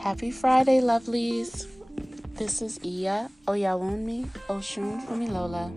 Happy Friday, lovelies. This is Iya Oyawunmi Oshun Fumilola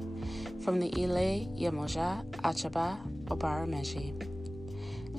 from the Ile Yemoja Achaba Obarameji.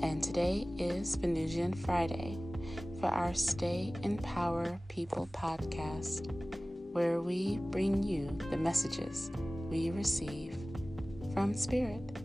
And today is Venusian Friday for our Stay in Power People podcast, where we bring you the messages we receive from Spirit.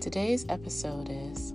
Today's episode is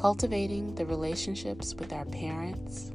Cultivating the Relationships with Our Parents,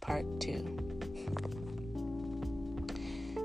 Part 2.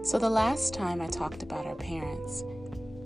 So, the last time I talked about our parents,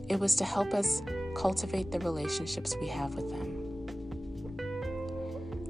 it was to help us cultivate the relationships we have with them.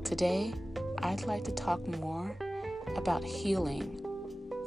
Today, I'd like to talk more about healing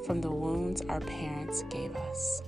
from the wounds our parents gave us.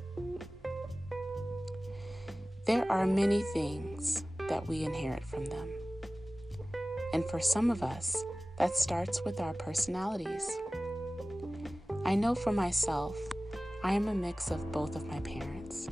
There are many things that we inherit from them. And for some of us, that starts with our personalities. I know for myself, I am a mix of both of my parents.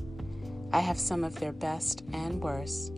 I have some of their best and worst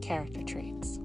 character traits.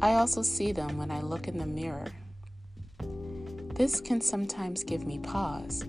I also see them when I look in the mirror. This can sometimes give me pause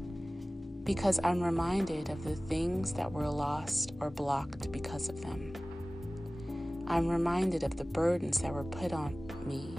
because I'm reminded of the things that were lost or blocked because of them. I'm reminded of the burdens that were put on me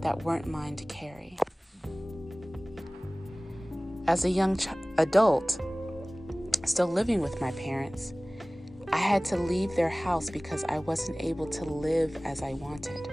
that weren't mine to carry. As a young ch- adult, still living with my parents, I had to leave their house because I wasn't able to live as I wanted.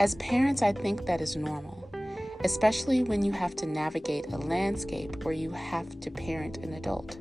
As parents, I think that is normal, especially when you have to navigate a landscape where you have to parent an adult.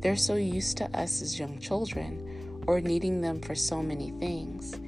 They're so used to us as young children or needing them for so many things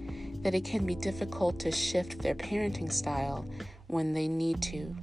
that it can be difficult to shift their parenting style when they need to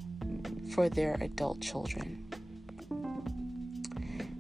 for their adult children.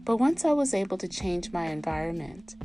But once I was able to change my environment,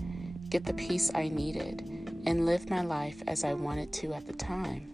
get the peace I needed, and live my life as I wanted to at the time,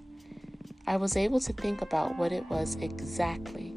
I was able to think about what it was exactly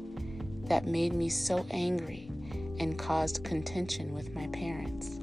that made me so angry and caused contention with my parents.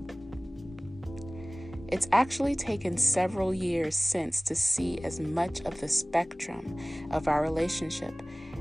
It's actually taken several years since to see as much of the spectrum of our relationship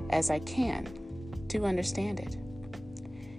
as I can to understand it.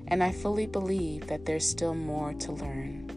And I fully believe that there's still more to learn.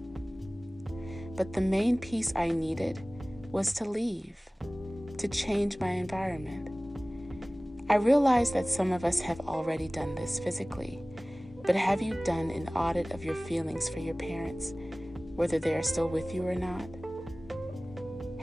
But the main piece I needed was to leave, to change my environment. I realize that some of us have already done this physically, but have you done an audit of your feelings for your parents? Whether they are still with you or not?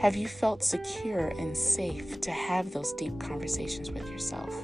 Have you felt secure and safe to have those deep conversations with yourself?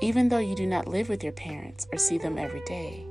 Even though you do not live with your parents or see them every day,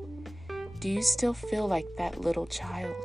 do you still feel like that little child?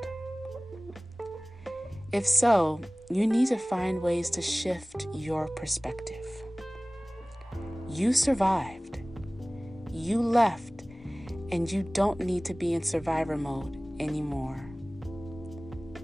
If so, you need to find ways to shift your perspective. You survived, you left, and you don't need to be in survivor mode anymore.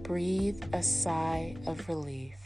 Breathe a sigh of relief.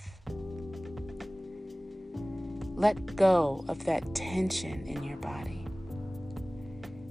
Let go of that tension in your body.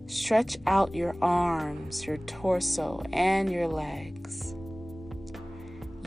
Stretch out your arms, your torso, and your legs.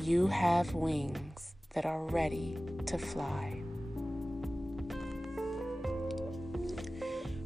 You have wings that are ready to fly.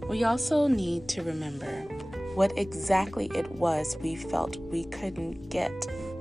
We also need to remember what exactly it was we felt we couldn't get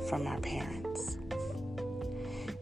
from our parents.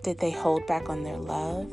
Did they hold back on their love?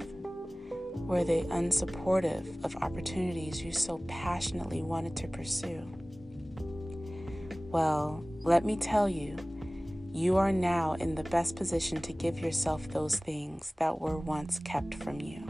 Were they unsupportive of opportunities you so passionately wanted to pursue? Well, let me tell you, you are now in the best position to give yourself those things that were once kept from you.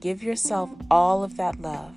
Give yourself all of that love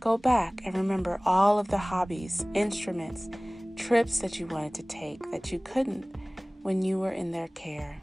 Go back and remember all of the hobbies, instruments, trips that you wanted to take that you couldn't when you were in their care.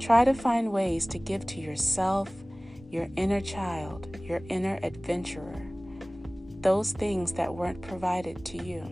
Try to find ways to give to yourself, your inner child, your inner adventurer, those things that weren't provided to you.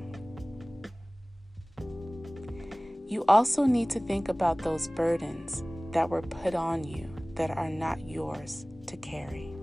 You also need to think about those burdens that were put on you that are not yours to carry.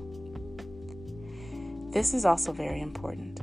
This is also very important.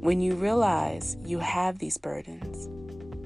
When you realize you have these burdens,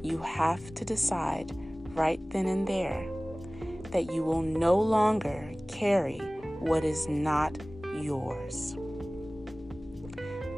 you have to decide right then and there that you will no longer carry what is not yours.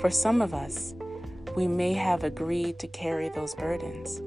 For some of us, we may have agreed to carry those burdens.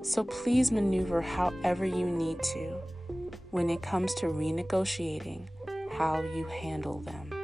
So please maneuver however you need to when it comes to renegotiating how you handle them.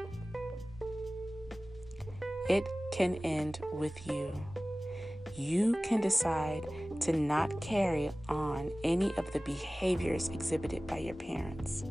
It can end with you. You can decide to not carry on any of the behaviors exhibited by your parents.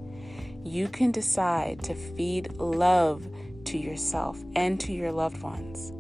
You can decide to feed love to yourself and to your loved ones.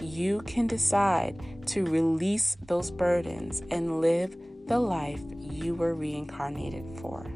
You can decide to release those burdens and live the life you were reincarnated for.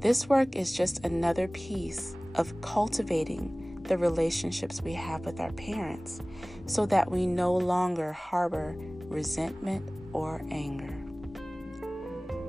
This work is just another piece of cultivating the relationships we have with our parents so that we no longer harbor resentment or anger.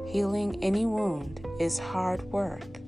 Healing any wound is hard work,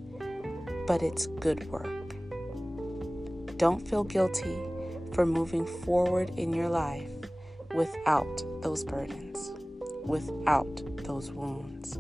but it's good work. Don't feel guilty for moving forward in your life without those burdens, without those wounds.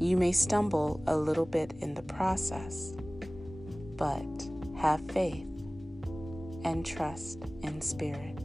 You may stumble a little bit in the process, but have faith and trust in spirit.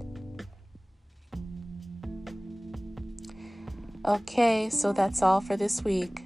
Okay, so that's all for this week.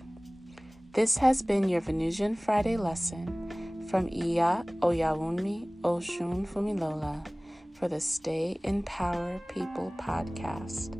This has been your Venusian Friday lesson from Iya Oyawunmi Oshun Fumilola for the Stay in Power People podcast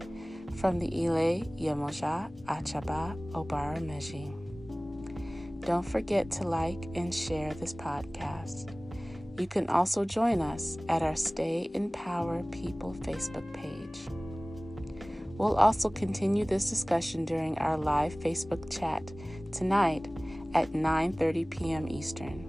from the Ile Yemoja Achaba Obara Meji. Don't forget to like and share this podcast. You can also join us at our Stay in Power People Facebook page. We'll also continue this discussion during our live Facebook chat tonight at 9:30 p.m. Eastern.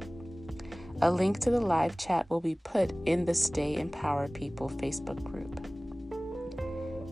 A link to the live chat will be put in the Stay in Power People Facebook group.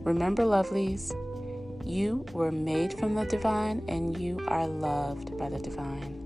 Remember, lovelies, you were made from the divine and you are loved by the divine.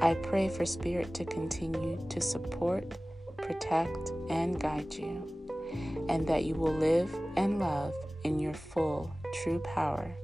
I pray for Spirit to continue to support, protect, and guide you, and that you will live and love in your full, true power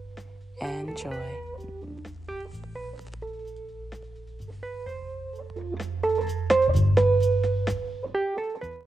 and joy.